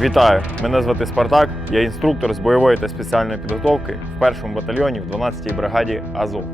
Вітаю! Мене звати Спартак. Я інструктор з бойової та спеціальної підготовки в першому батальйоні в 12-й бригаді Азов.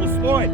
Пустой!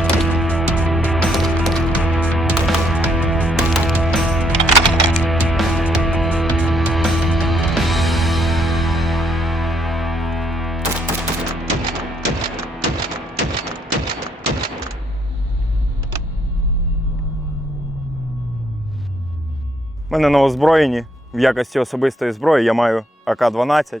Мене на озброєнні в якості особистої зброї я маю АК-12,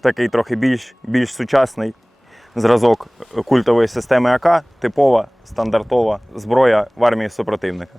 такий трохи більш, більш сучасний зразок культової системи АК, типова стандартова зброя в армії супротивника.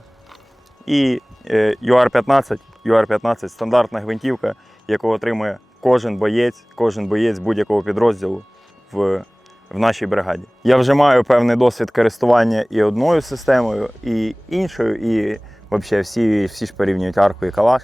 І е, UR-15, UR-15 стандартна гвинтівка, яку отримує кожен боєць, кожен боєць будь-якого підрозділу в, в нашій бригаді. Я вже маю певний досвід користування і одною системою, і іншою, і взагалі всі, всі ж порівнюють арку і калаш.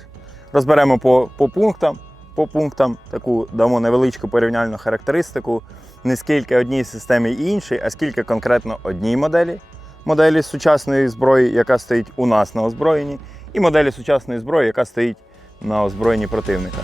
Розберемо по, по пунктам. По пунктам таку дамо невеличку порівняльну характеристику, не скільки одній системі і іншій, а скільки конкретно одній моделі, моделі сучасної зброї, яка стоїть у нас на озброєнні, і моделі сучасної зброї, яка стоїть на озброєнні противника.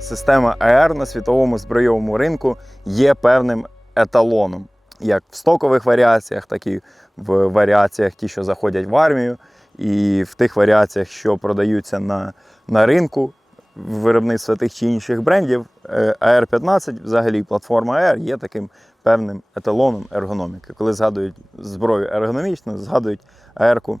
Система АР на світовому збройовому ринку є певним еталоном, як в стокових варіаціях, так і в варіаціях, ті, що заходять в армію, і в тих варіаціях, що продаються на, на ринку виробництва тих чи інших брендів. Е, AR-15, взагалі платформа AR, є таким певним еталоном ергономіки. Коли згадують зброю ергономічну, згадують AR-ку,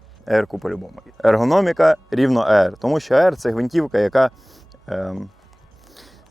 AR-ку по-любому. Ергономіка рівно AR, тому що AR це гвинтівка, яка. ем,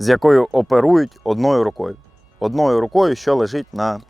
з якою оперують одною рукою. Одною рукою, що лежить на,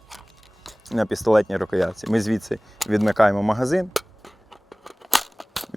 на пістолетній рукоятці. Ми звідси відмикаємо магазин.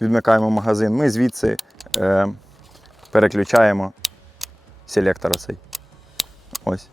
Відмикаємо магазин, ми звідси е, переключаємо селектор оцей. Ось.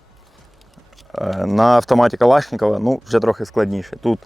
Е, на автоматі Калашникова ну, вже трохи складніше. Тут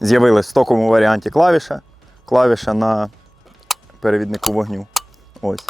з'явилась в стоковому варіанті клавіша. Клавіша на перевіднику вогню. Ось.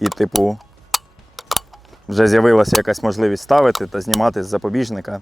І, типу, вже з'явилася якась можливість ставити та знімати з запобіжника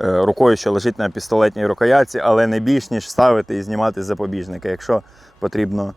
е, рукою, що лежить на пістолетній рукоятці, але не більш ніж ставити і знімати з запобіжника. Якщо потрібно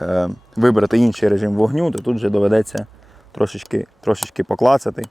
е, вибрати інший режим вогню, то тут вже доведеться трошечки, трошечки поклацати,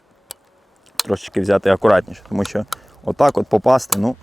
трошечки взяти акуратніше, тому що отак от попасти ну,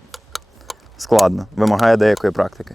складно, вимагає деякої практики.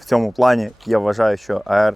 В цьому плані я вважаю, що АР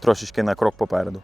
трошечки на крок попереду.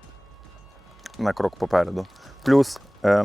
На крок попереду. Плюс е,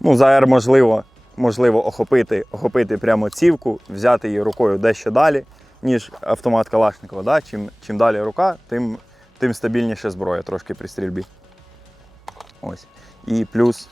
ну, за R можливо, можливо охопити, охопити прямо цівку, взяти її рукою дещо далі, ніж автомат Калашникова. Да? Чим, чим далі рука, тим, тим стабільніша зброя трошки при стрільбі. Ось. І плюс,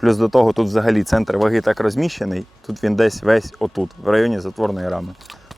плюс до того тут взагалі центр ваги так розміщений, тут він десь весь отут, в районі затворної рами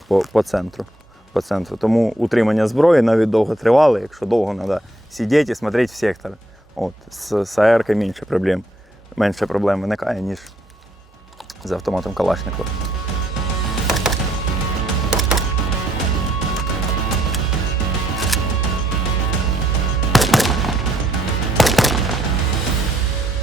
по, по центру по центру. Тому утримання зброї навіть довго тривале, якщо довго треба сидіти і смотрети в сектор. От, з, з менше проблем, менше проблем виникає, ніж з автоматом Калашникова.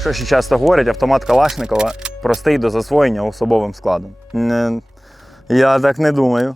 Що ще часто говорять, автомат Калашникова простий до засвоєння особовим складом. Я так не думаю.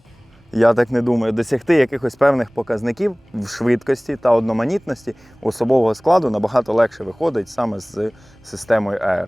Я так не думаю. Досягти якихось певних показників в швидкості та одноманітності особового складу набагато легше виходить саме з системою AR.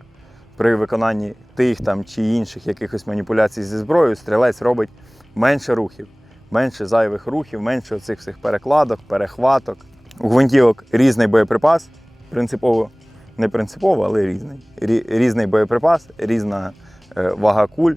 При виконанні тих там чи інших якихось маніпуляцій зі зброєю стрілець робить менше рухів, менше зайвих рухів, менше цих всіх перекладок, перехваток. У гвинтівок різний боєприпас, принципово, не принципово, але різний. Різний боєприпас, різна е, вага куль,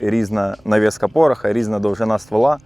різна нав'язка пороха, різна довжина ствола,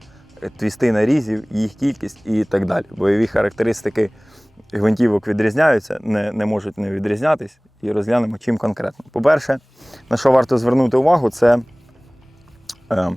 е, твісти нарізів, їх кількість і так далі. Бойові характеристики гвинтівок відрізняються, не, не можуть не відрізнятись, і розглянемо чим конкретно. По-перше, на що варто звернути увагу, це е,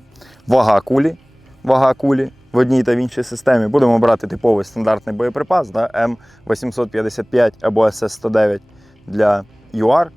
вага кулі. Вага кулі в одній та в іншій системі. Будемо брати типовий стандартний боєприпас да, М855 або СС-109 для ЮАР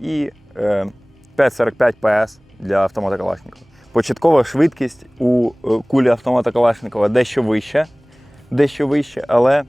і е, 545 ПС для автомата Калашникова. Початкова швидкість у е, кулі автомата Калашникова дещо вища, дещо вище, але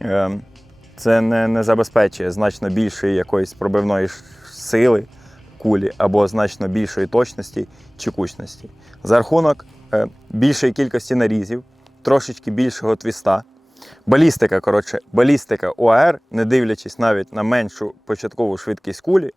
е, це не, не забезпечує значно більшої якоїсь пробивної сили кулі або значно більшої точності чи кучності. За рахунок е, більшої кількості нарізів, трошечки більшого твіста. Балістика, коротше, балістика УАР, не дивлячись навіть на меншу початкову швидкість кулі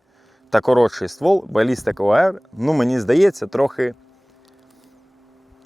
та коротший ствол, балістика УАР, ну мені здається, трохи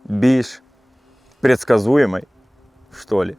більш предсказуємий, що ли,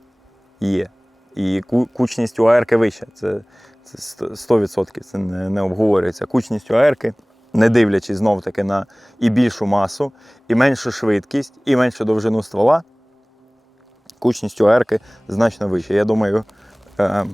є. І ку- кучність УАРки вища. Це, це 100%, це не, не обговорюється. Кучність УАРки, не дивлячись знов таки на і більшу масу, і меншу швидкість, і меншу довжину ствола, кучність УАРки значно вища. Я думаю, е,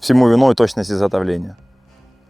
всьому виною точність ізготовлення.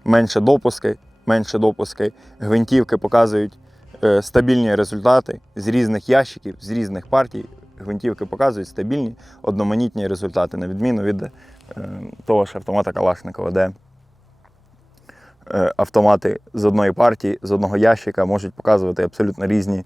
Менше допуски, менше допуски. Гвинтівки показують е, стабільні результати з різних ящиків, з різних партій. Гвинтівки показують стабільні, одноманітні результати, на відміну від е, того ж автомата Калашникова, де е, автомати з одної партії, з одного ящика можуть показувати абсолютно різні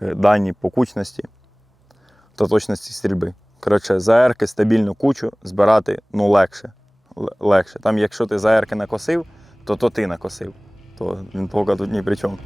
дані по кучності та точності стрільби. Коротше, заерки стабільну кучу збирати ну, легше. Легше. Там, якщо ти заерки накосив, то то ти накосив. То він поки тут ні при чому.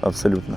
Абсолютно.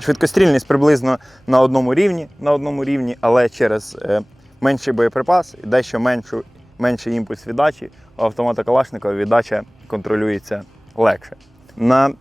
Швидкострільність приблизно на одному рівні, на одному рівні, але через е, менший боєприпас і дещо меншу, менший імпульс віддачі у автомата Калашникова віддача контролюється легше. На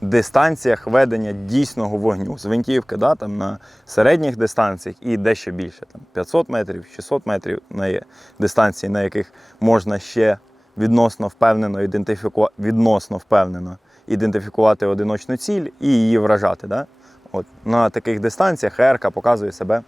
дистанціях ведення дійсного вогню з гвинтівки, да, там на середніх дистанціях і дещо більше, там 500 метрів, 600 метрів на дистанції, на яких можна ще відносно впевнено ідентифікувати, відносно впевнено ідентифікувати одиночну ціль і її вражати. Да? От, на таких дистанціях РК показує себе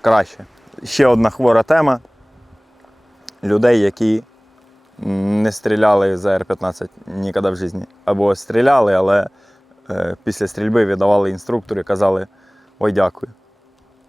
краще. Ще одна хвора тема людей, які не стріляли за Р-15 ніколи в житті. Або стріляли, але е, після стрільби віддавали інструктори, казали ой, дякую.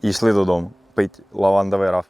І йшли додому пить лавандовий раф.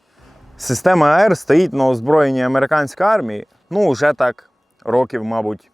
Система АР стоїть на озброєнні американської армії, ну, вже так років, мабуть,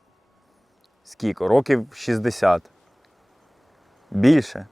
скільки? Років 60. Більше.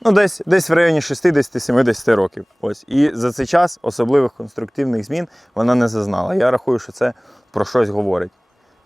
Ну, десь, десь в районі 60-70 років. Ось. І за цей час особливих конструктивних змін вона не зазнала. Я рахую, що це про щось говорить.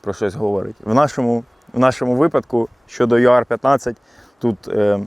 Про щось говорить. В нашому, в нашому випадку щодо UR-15, тут е,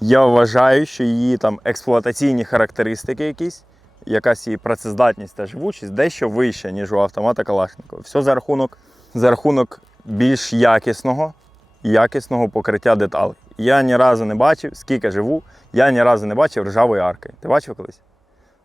я вважаю, що її там експлуатаційні характеристики якісь, якась її працездатність та живучість дещо вища, ніж у автомата Калашникова. Все за рахунок, за рахунок більш якісного, якісного покриття деталей. Я ні разу не бачив, скільки живу, я ні разу не бачив ржавої арки. Ти бачив колись?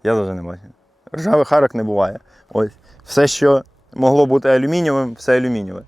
Я теж не бачив. Ржавих арок не буває. Ось. Все, що могло бути алюмінієвим, все алюмінієве.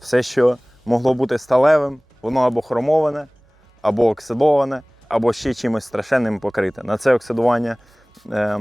Все, що могло бути сталевим, воно або хромоване, або оксидоване, або ще чимось страшенним покрите. На це оксидування е,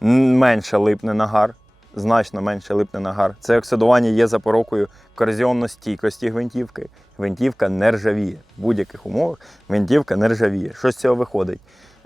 менше липне нагар, значно менше липне нагар. Це оксидування є запорокою корозіонностійкості гвинтівки. Гвинтівка не ржавіє. В будь-яких умовах гвинтівка не ржавіє. Що з цього виходить?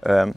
Е,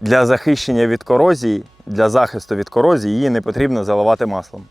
для захищення від корозії, для захисту від корозії її не потрібно заливати маслом.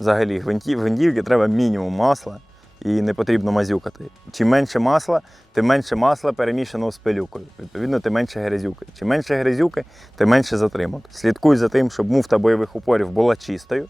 Взагалі, гвинтівки треба мінімум масла і не потрібно мазюкати. Чим менше масла, тим менше масла перемішано з пилюкою. Відповідно, тим менше грязюки. Чим менше грязюки, тим менше затримок. Слідкуй за тим, щоб муфта бойових упорів була чистою,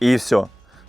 і все.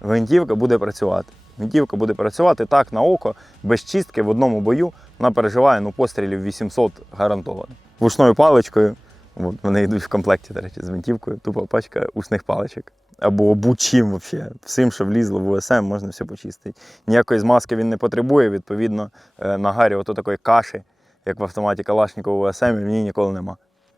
Гвинтівка буде працювати. Гвинтівка буде працювати так на око, без чистки в одному бою вона переживає ну, пострілів 800 гарантовано. Вушною паличкою, от, вони йдуть в комплекті, до речі, з гвинтівкою, тупо пачка ушних паличок. Або будь-чим взагалі. Всім, що влізло в УСМ, можна все почистити. Ніякої змазки він не потребує, відповідно, е, на гарі ото такої каші, як в автоматі Калашникова в УСМ, в ній ніколи нема.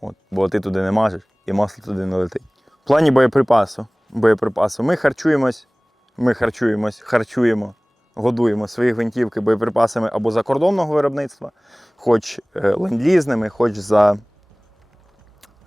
От, бо ти туди не мажеш і масло туди не летить. В плані боєприпасу. боєприпасу ми харчуємось, ми харчуємось, харчуємо годуємо свої гвинтівки боєприпасами або закордонного виробництва, хоч е, ленд-лізними, хоч за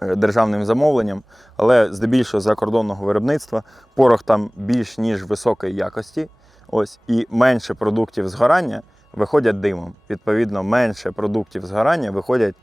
державним замовленням, але здебільшого закордонного виробництва. Порох там більш ніж високої якості. Ось, і менше продуктів згорання виходять димом. Відповідно, менше продуктів згорання виходять,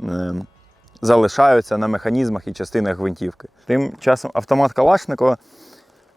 е, залишаються на механізмах і частинах гвинтівки. Тим часом автомат Калашникова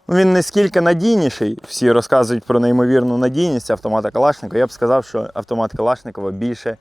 ну, він не скільки надійніший. Всі розказують про неймовірну надійність автомата Калашникова. Я б сказав, що автомат Калашникова більше,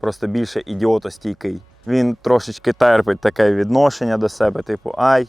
просто більше ідіотостійкий. Він трошечки терпить таке відношення до себе, типу, ай,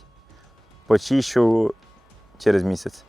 почищу через місяць.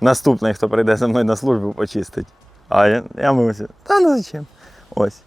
Наступний, хто прийде за мною на службу, почистить. А я, я мився. Та ну зачем? Ось.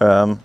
Ем,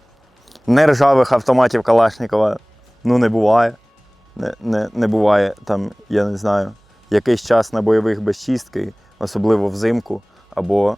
нержавих автоматів Калашникова ну не буває. Не, не, не буває там, я не знаю, якийсь час на бойових без чистки, особливо взимку, або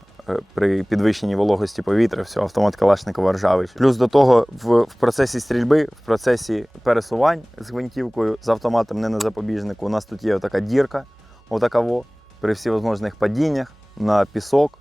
при підвищенні вологості повітря, все, автомат Калашникова ржавий. Плюс до того, в, в процесі стрільби, в процесі пересувань з гвинтівкою, з автоматом не на запобіжнику, у нас тут є така дірка, отакаво, при всівозможних падіннях, на пісок,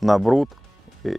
на бруд.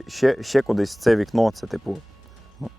Ще, ще кудись це вікно, це типу. ну,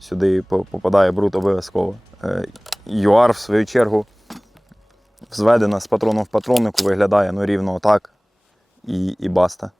Сюди попадає бруд обов'язково. Е, ЮАР, в свою чергу, зведена з патроном в патроннику, виглядає ну, рівно отак і, і баста.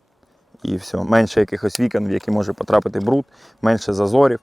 І все. Менше якихось вікон, в які може потрапити бруд, менше зазорів,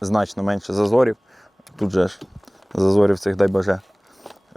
значно менше зазорів. Тут же ж зазорів цих дай боже.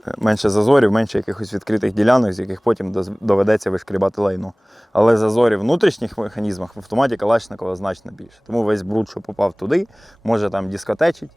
Е, Менше зазорів, менше якихось відкритих ділянок, з яких потім доведеться вишкрібати лайно. Але зазорів внутрішніх механізмах в автоматі Калашникова значно більше. Тому весь бруд, що попав туди, може там дискотечить,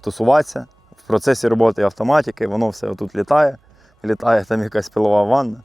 тусуватися. В процесі роботи автоматики воно все отут літає, літає там якась пилова ванна.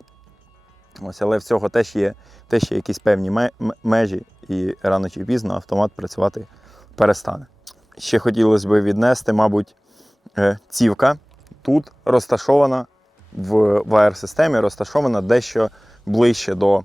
Ось, але в цього теж є, теж є якісь певні межі, і рано чи пізно автомат працювати перестане. Ще хотілося б віднести, мабуть, е, цівка тут розташована в ВАР-системі, розташована дещо ближче до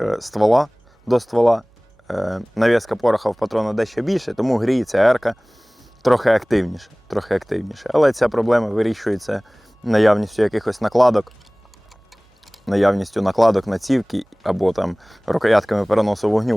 е, ствола, до ствола. Е, Нав'язка пороха в патрона дещо більше, тому гріється ерка трохи активніше, трохи активніше. Але ця проблема вирішується наявністю якихось накладок, наявністю накладок на цівки або там рукоятками переносу вогню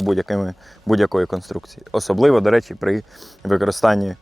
будь-якої конструкції. Особливо, до речі, при використанні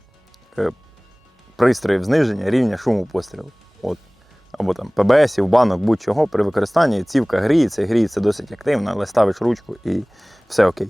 е, пристроїв зниження рівня шуму пострілу. От. Або там ПБСів, банок, будь-чого при використанні цівка гріється, гріється досить активно, але ставиш ручку і все окей.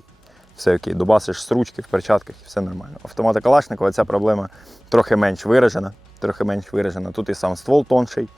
Все окей, добасиш з ручки в перчатках і все нормально. Автомата Калашникова ця проблема трохи менш виражена. Трохи менш виражена. Тут і сам ствол тонший,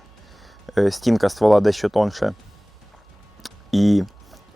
е, стінка ствола дещо тонше. І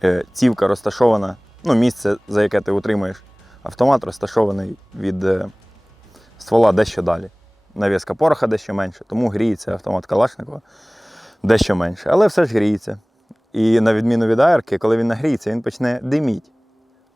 е, цівка розташована, ну, місце, за яке ти утримуєш автомат, розташований від е, ствола дещо далі. Нав'язка пороха дещо менше, тому гріється автомат Калашникова дещо менше. Але все ж гріється. І на відміну від аерки, коли він нагріється, він почне диміть.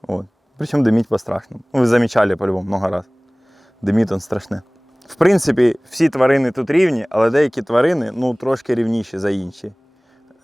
От. Причому диміть по-страшному. Ну, ви замічали по-любому много раз. Диміть он страшне. В принципі, всі тварини тут рівні, але деякі тварини ну, трошки рівніші за інші.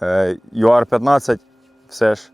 Е, UR-15 все ж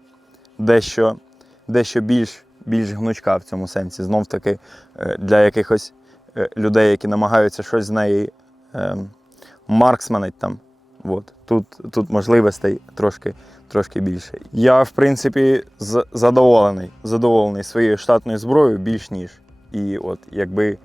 дещо, дещо більш, більш гнучка в цьому сенсі. Знов таки е, для якихось е, людей, які намагаються щось з неї е, марксманить там. От. Тут, тут можливостей трошки, трошки більше. Я, в принципі, задоволений, задоволений своєю штатною зброєю більш ніж. І от якби,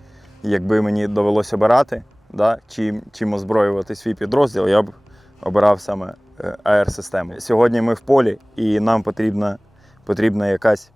якби мені довелося обирати, да, чим, чим озброювати свій підрозділ, я б обирав саме е, АР-систему. Сьогодні ми в полі, і нам потрібна, потрібна якась,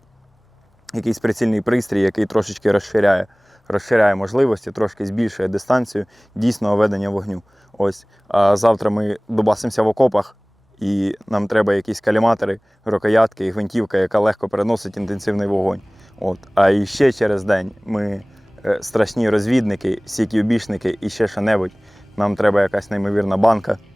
якийсь прицільний пристрій, який трошечки розширяє, розширяє можливості, трошки збільшує дистанцію дійсного ведення вогню. Ось. А завтра ми добасимося в окопах, і нам треба якісь каліматори, рукоятки і гвинтівка, яка легко переносить інтенсивний вогонь. От. А і ще через день ми е, страшні розвідники, сіківбішники і ще що-небудь. Нам треба якась неймовірна банка,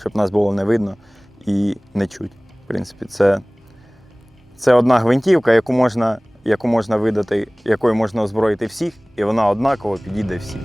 щоб нас було не видно і не чуть. В принципі, це, це одна гвинтівка, яку можна, яку можна видати, якою можна озброїти всіх, і вона однаково підійде всім.